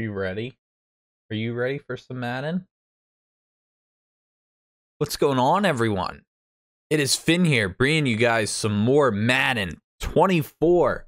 Are you ready? Are you ready for some Madden? What's going on, everyone? It is Finn here, bringing you guys some more Madden 24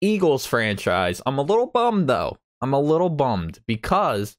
Eagles franchise. I'm a little bummed, though. I'm a little bummed because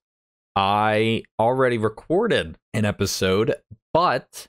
I already recorded an episode, but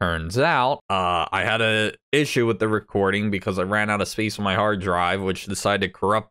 turns out uh, I had an issue with the recording because I ran out of space on my hard drive, which decided to corrupt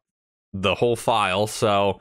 the whole file. So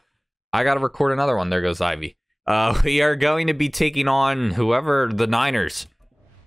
I got to record another one. There goes Ivy. Uh, we are going to be taking on whoever the Niners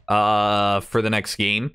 uh, for the next game.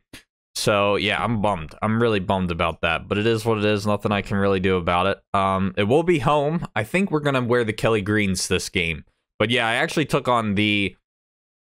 So yeah, I'm bummed. I'm really bummed about that, but it is what it is. Nothing I can really do about it. Um, it will be home. I think we're gonna wear the Kelly Greens this game. But yeah, I actually took on the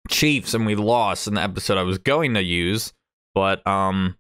Chiefs and we lost in the episode I was going to use. But um,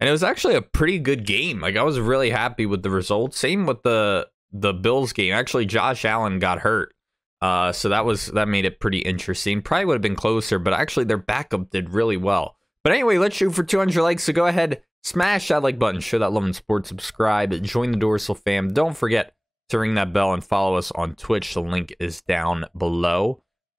and it was actually a pretty good game. Like I was really happy with the results. Same with the the Bills game. Actually, Josh Allen got hurt. Uh, so that was that made it pretty interesting. Probably would have been closer, but actually their backup did really well. But anyway, let's shoot for 200 likes. So go ahead, smash that like button, show that love and support, subscribe, join the Dorsal fam. Don't forget to ring that bell and follow us on Twitch. The link is down below.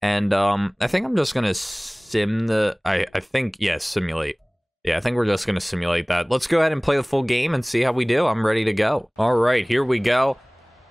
And um, I think I'm just gonna sim the. I I think yes, yeah, simulate. Yeah, I think we're just gonna simulate that. Let's go ahead and play the full game and see how we do. I'm ready to go. All right, here we go.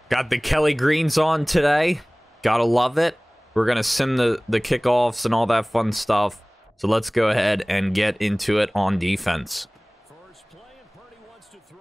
Got the Kelly Greens on today. Gotta love it. We're gonna sim the the kickoffs and all that fun stuff. So let's go ahead and get into it on defense.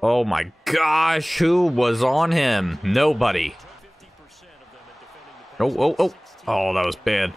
Oh my gosh, who was on him? Nobody. Oh, oh, oh. Oh, that was bad.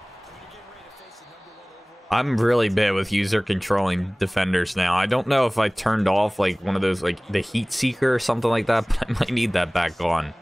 I'm really bad with user controlling defenders now. I don't know if I turned off like one of those like the heat seeker or something like that, but I might need that back on.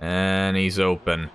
And he's open.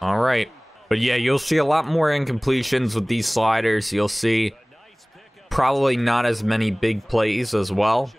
All right. But yeah, you'll see a lot more incompletions with these sliders. You'll see probably not as many big plays as well.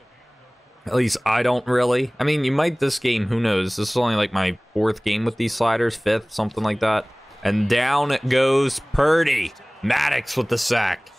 At least I don't really. I mean, you might this game, who knows? This is only like my fourth game with these sliders, fifth, something like that. And down it goes Purdy. Maddox with the sack.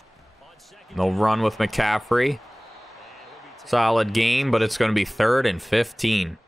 They'll run with McCaffrey. Solid game, but it's going to be third and 15.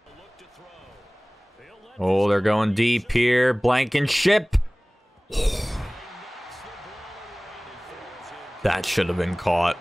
Oh, they're going deep here. Blankenship. That should have been caught.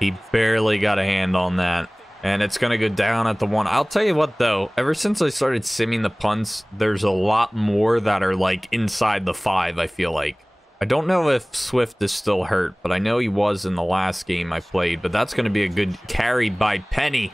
He barely got a hand on that. And it's going to go down at the one. I'll tell you what, though. Ever since I started simming the punts, there's a lot more that are, like, inside the five, I feel like. I don't know if Swift is still hurt, but I know he was in the last game I played. But that's going to be a good carry by Penny.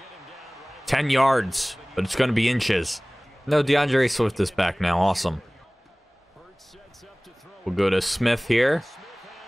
10 yards, but it's going to be inches. No, DeAndre Swift is back now. Awesome. We'll go to Smith here.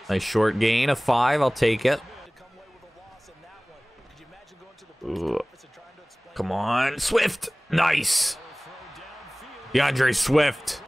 Nice short gain of five. I'll take it. Ooh. Come on. Swift. Nice. DeAndre Swift.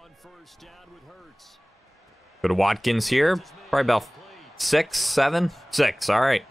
Go to Watkins here. Probably about six, seven, six. All right.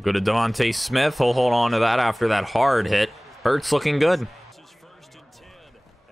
Go to DeVonta Smith. He'll hold on to that after that hard hit. Hurts looking good.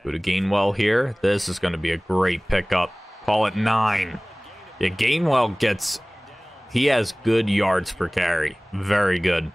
Go to Gainwell here. This is going to be a great pickup. Call it nine. Yeah, Gainwell gets... He has good yards per carry. Very good.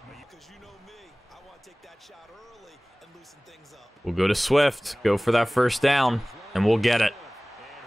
We'll go to Swift. Go for that first down. And we'll get it.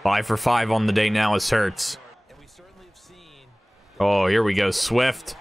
Five for five on the day now is Hurts. Oh, here we go. Swift.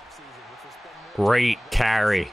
Great carry.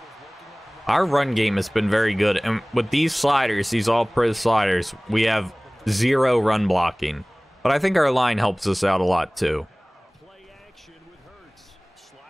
Our run game has been very good. And with these sliders, these all-pro sliders, we have zero run blocking. But I think our line helps us out a lot, too.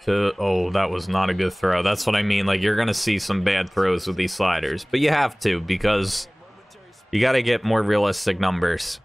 To, oh, that was not a good throw. That's what I mean. Like, you're going to see some bad throws with these sliders. But you have to, because you got to get more realistic numbers.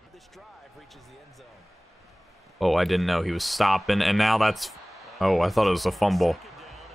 Oh, I didn't know he was stopping. And now that's... Oh, I thought it was a fumble.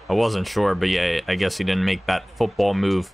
I wasn't sure, but yeah, I guess he didn't make that football move.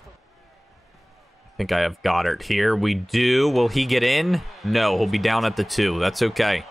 I think I have Goedert here. We do. Will he get in? No, he'll be down at the two. That's okay.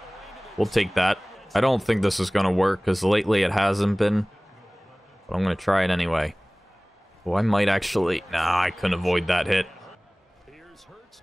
We'll take that. I don't think this is going to work because lately it hasn't been. But I'm going to try it anyway. Oh, I might actually... Nah, I couldn't avoid that hit.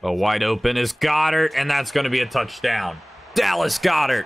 A wide open is Goedert, and that's going to be a touchdown. Dallas Goedert.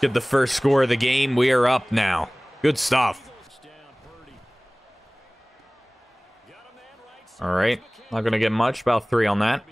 Get the first score of the game. We are up now. Good stuff. All right. Not going to get much. About three on that.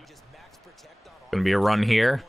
Going to be a run here.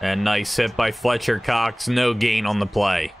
And nice hit by Fletcher Cox. No gain on the play.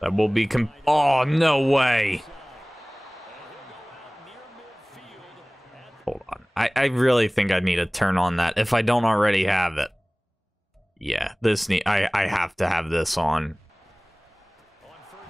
That will be... oh, no way. Hold on. I, I really think I need to turn on that if I don't already have it. Yeah, this need I, I have to have this on.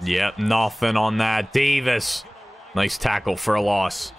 Yep, nothing on that. Davis. Nice tackle for a loss.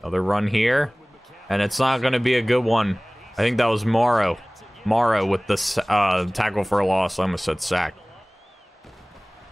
Another run here. And it's not going to be a good one. I think that was Morrow. Morrow with the uh, tackle for a loss. I almost said sack.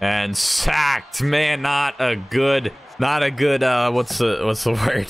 And sacked. Man, not a good, not a good, uh, what's the, what's the word?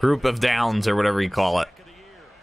Group of downs or whatever you call it.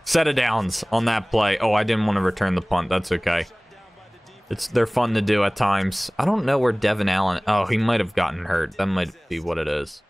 Set of downs on that play. Oh, I didn't want to return the punt. That's okay. It's They're fun to do at times. I don't know where Devin Allen... Oh, he might have gotten hurt. That might be what it is.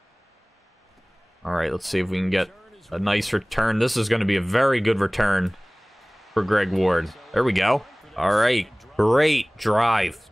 All right, let's see if we can get a nice return. This is going to be a very good return for Greg Ward. There we go. All right, great drive.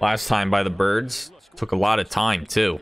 Last time by the Birds. Took a lot of time, too.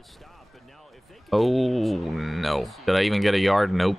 Oh, no. Did I even get a yard? Nope.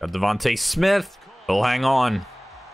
Got Smith. He'll hang on.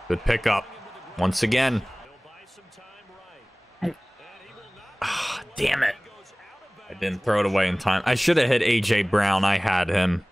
Good pickup. Once again. Ah, damn it. I didn't throw it away in time. I should have hit A.J. Brown. I had him.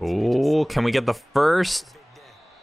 Oh, can we get the first?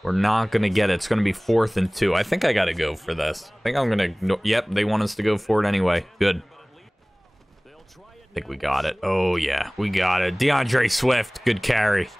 We're not going to get it. It's going to be fourth and two. I think I got to go for this. I think I'm going to... Yep, they want us to go for it anyway. Good. I think we got it. Oh, yeah. We got it. DeAndre Swift. Good carry.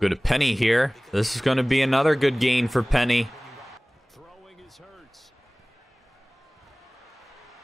Good to Penny here. This is going to be another good gain for Penny.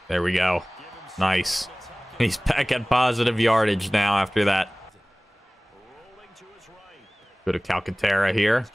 There we go. Nice. He's back at positive yardage now after that. Go to Calcaterra here.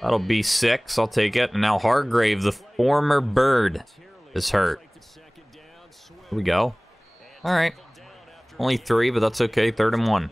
That'll be six. I'll take it. And now Hargrave, the former bird, is hurt. Here we go. All right. Only three, but that's okay. Third and one.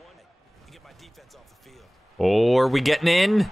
Oh, are we getting in?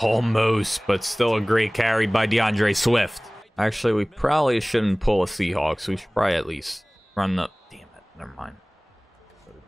Almost, but still a great carry by DeAndre Swift. Actually, we probably shouldn't pull a Seahawks. We should probably at least run the... Damn it. Never mind.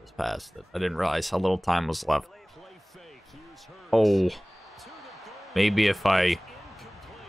Just past it. I didn't realize how little time was left. Oh. Maybe if I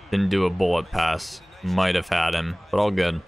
didn't do a bullet pass, might have had him, but all good.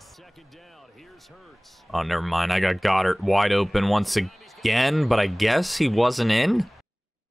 Oh, never mind. I got Goedert wide open once again, but I guess he wasn't in?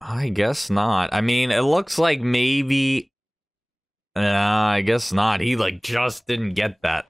I guess not. I mean, it looks like maybe... Uh, I guess not. He, like, just didn't get that.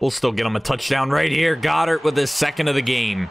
We'll still get him a touchdown right here. Goedert with his second of the game.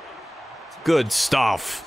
Good stuff.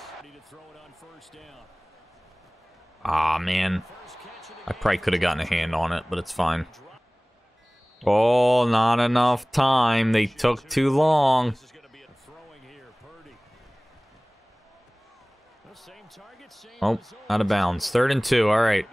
Ah, man. I probably could have gotten a hand on it, but it's fine. Oh, not enough time. They took too long. Oh, out of bounds. Third and two. All right.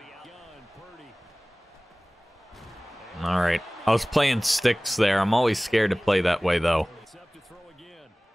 All right. I was playing sticks there. I'm always scared to play that way, though.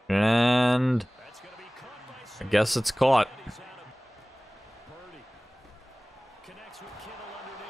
And I guess it's caught.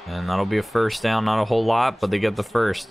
And that'll be a first down. Not a whole lot, but they get the first.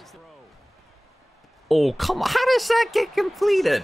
Oh, come on. How does that get completed?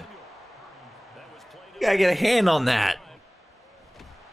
You gotta get a hand on that.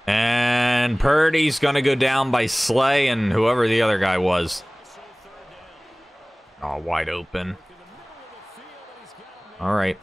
And Purdy's going to go down by Slay and whoever the other guy was. Oh, wide open. All right.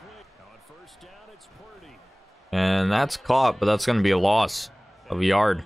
And that's caught, but that's going to be a loss of a yard.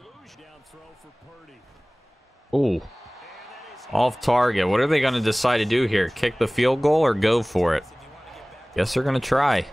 Ooh. Off target. What are they going to decide to do here? Kick the field goal or go for it? Guess they're going to try.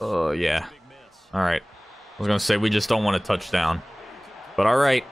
Oh, yeah. All right. I was going to say, we just don't want a touchdown. But all right.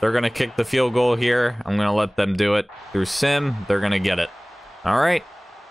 They're going to kick the field goal here. I'm going to let them do it. Through Sim, they're going to get it. All right.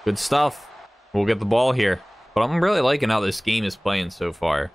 Good stuff. We'll get the ball here. But I'm really liking how this game is playing so far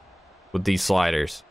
with these sliders.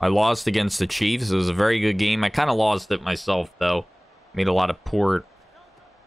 I lost against the Chiefs. It was a very good game. I kind of lost it myself, though. Made a lot of poor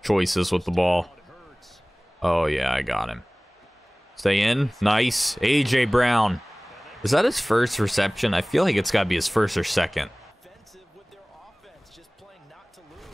choices with the ball. Oh, yeah, I got him. Stay in. Nice. A.J. Brown. Is that his first reception? I feel like it's got to be his first or second.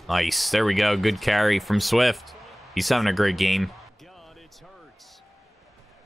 Nice. There we go. Good carry from Swift. He's having a great game.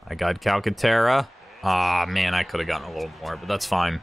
I got Calcaterra. Ah, man, I could have gotten a little more, but that's fine.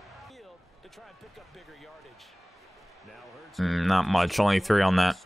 Mm, not much, only three on that.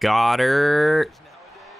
Go to.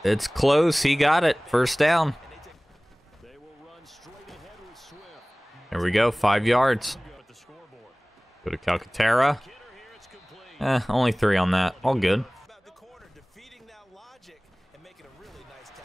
It's close. He got it. First down. There we go. Five yards. Go to Calcaterra. Eh, only three on that. All good.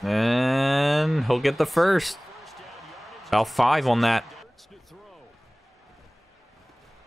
And he'll get the first. About five on that.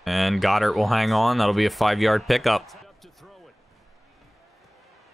And Goedert will hang on. That'll be a five-yard pickup.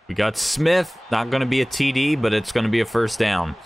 We got Smith. Not going to be a TD, but it's going to be a first down.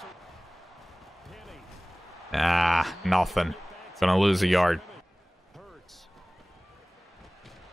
Ah, nothing. To lose a yard.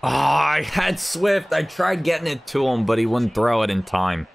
Oh, I had Swift. I tried getting it to him, but he wouldn't throw it in time.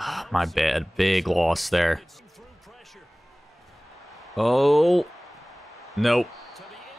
Oh, my bad. Big loss there. Oh. Nope.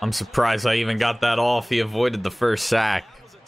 I'm surprised I even got that off. He avoided the first sack.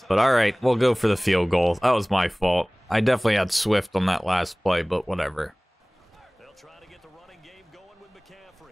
But all right, we'll go for the field goal. That was my fault. I definitely had Swift on that last play, but whatever.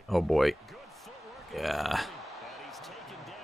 Oh boy. Yeah.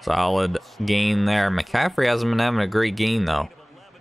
Solid gain there. McCaffrey hasn't been having a great game, though.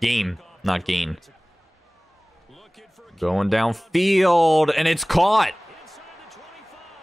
Game, not gain. Going downfield, and it's caught.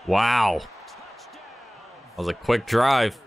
Wow. That was a quick drive.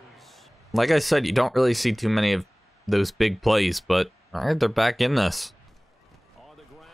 Like I said, you don't really see too many of those big plays, but all right, they're back in this.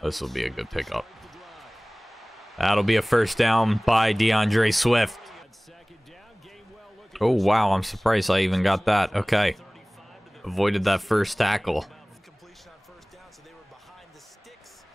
This will be a good pickup. That'll be a first down by DeAndre Swift. Oh, wow. I'm surprised I even got that. Okay. Avoided that first tackle.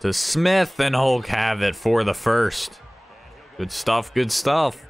To Smith, and Hulk have it for the first. Good stuff, good stuff.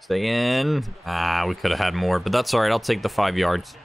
Stay in. Ah, we could have had more, but that's all right. I'll take the five yards.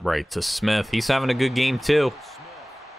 Right to Smith. He's having a good game, too.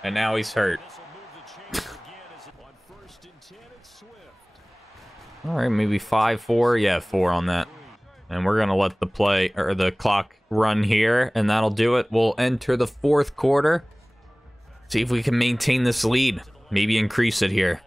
And now he's hurt. All right, maybe five, four. Yeah, four on that. And we're gonna let the play or the clock run here, and that'll do it. We'll enter the fourth quarter. See if we can maintain this lead. Maybe increase it here.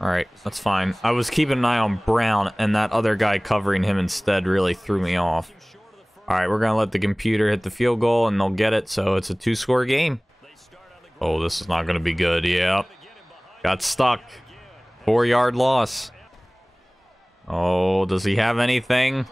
All right, that's fine. I was keeping an eye on Brown, and that other guy covering him instead really threw me off. All right, we're gonna let the computer hit the field goal, and they'll get it. So it's a two-score game. Oh, this is not gonna be good. Yep, got stuck. Four yard loss. Oh, does he have anything?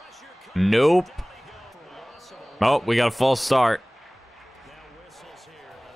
Nope. Oh, we got a false start.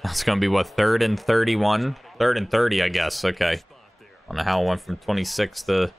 That's going to be, what, third and 31? Third and 30, I guess. Okay. I don't know how it went from 26 to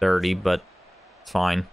30, but it's fine.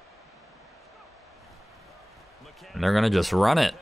And they're going to just run it.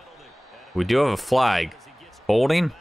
We do have a flag. Holding?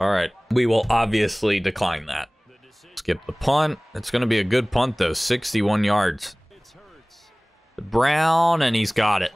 All right. We will obviously decline that. Skip the punt. It's going to be a good punt, though. 61 yards. Brown, and he's got it.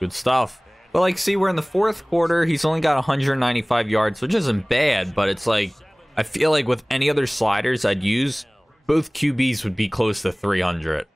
Good stuff. But, like, see, we're in the fourth quarter. He's only got 195 yards, which isn't bad, but it's like, I feel like with any other sliders I'd use, both QBs would be close to 300.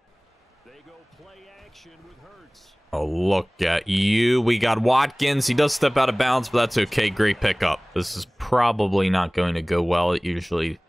Oh, look at you. We got Watkins. He does step out of bounds, but that's okay. Great pickup. This is probably not going to go well. It usually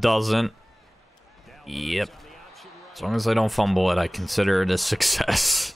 doesn't. Yep. As long as I don't fumble it, I consider it a success.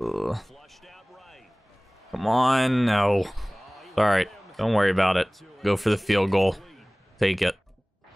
Ugh. Come on. No. All right. Don't worry about it. Go for the field goal. Take it.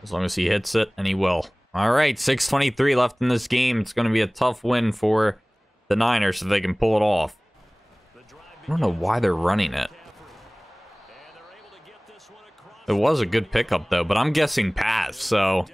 As long as he hits it, and he will. All right, 623 left in this game. It's going to be a tough win for the Niners if they can pull it off. I don't know why they're running it. It was a good pickup, though, but I'm guessing pass, so...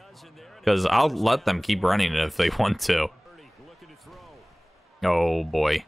Because I'll let them keep running it if they want to. Oh, boy.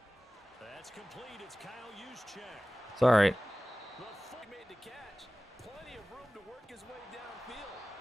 It's all right.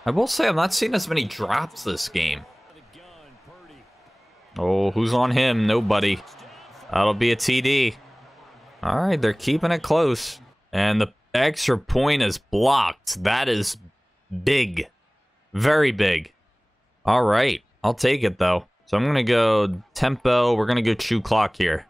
I will say I'm not seeing as many drops this game. Oh, who's on him? Nobody. That'll be a TD. All right, they're keeping it close. And the extra point is blocked. That is big. Very big. All right. I'll take it, though. So I'm going to go tempo. We're going to go chew clock here.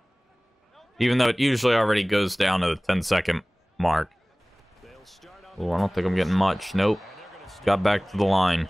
Even though it usually already goes down to the 10 second mark. Oh, I don't think I'm getting much. Nope. Got back to the line.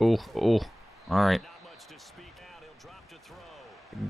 Oh, oh. All right.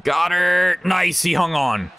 Got her. Nice. He hung on.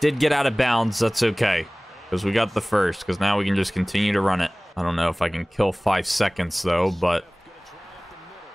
Did get out of bounds. That's okay. Because we got the first. Because now we can just continue to run it. I don't know if I can kill five seconds, though, but...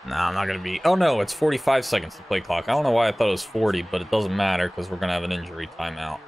Nah, I'm not going to be... Oh, no, it's 45 seconds to play clock. I don't know why I thought it was 40, but it doesn't matter because we're going to have an injury timeout.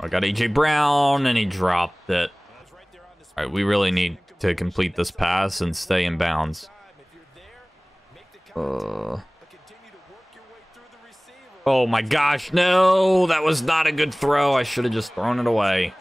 I got A.J. Brown, and he dropped it. All right, we really need to complete this pass and stay in bounds. Uh... Oh my gosh, no! That was not a good throw. I should have just thrown it away.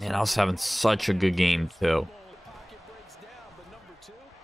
Man, I was having such a good game, too.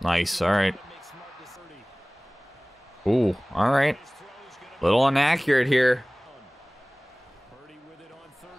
Nice, alright. Ooh, alright. Little inaccurate here.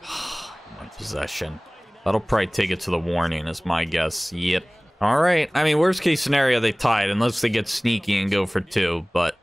my possession. That'll probably take it to the warning, is my guess. Yep. Alright, I mean, worst case scenario, they tied, unless they get sneaky and go for two, but...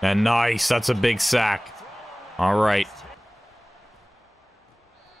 And nice, that's a big sack. Alright.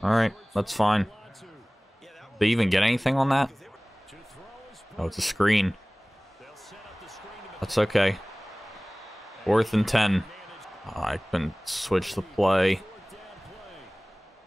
Alright, that's fine. They even get anything on that? Oh, it's a screen. That's okay. Fourth and ten. Oh, I couldn't switch the play.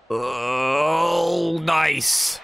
Oh, nice.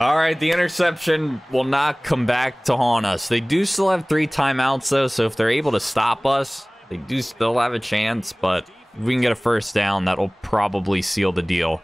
All right, the interception will not come back to haunt us. They do still have three timeouts, though, so if they're able to stop us, they do still have a chance, but we can get a first down, that'll probably seal the deal.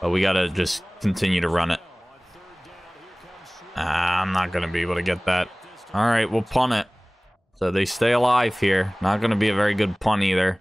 But we got to just continue to run it. Ah, I'm not going to be able to get that. All right, we'll punt it. So they stay alive here. Not going to be a very good punt either.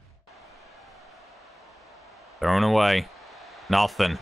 Thrown away. Nothing.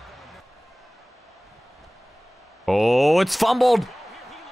Oh, it's fumbled.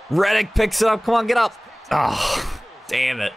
Reddick picks it up. Come on, get up. Oh, damn it.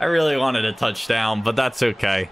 I really wanted a touchdown, but that's okay.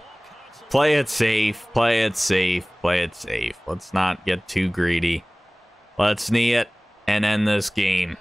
Play it safe. Play it safe. Play it safe. Let's not get too greedy. Let's knee it and end this game.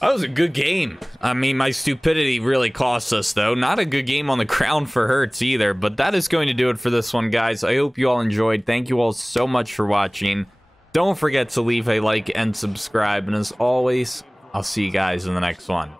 That was a good game. I mean, my stupidity really cost us, though. Not a good game on the ground for Hurts either, but that is going to do it for this one, guys. I hope you all enjoyed. Thank you all so much for watching. Don't forget to leave a like and subscribe, and as always, I'll see you guys in the next one.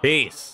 Peace.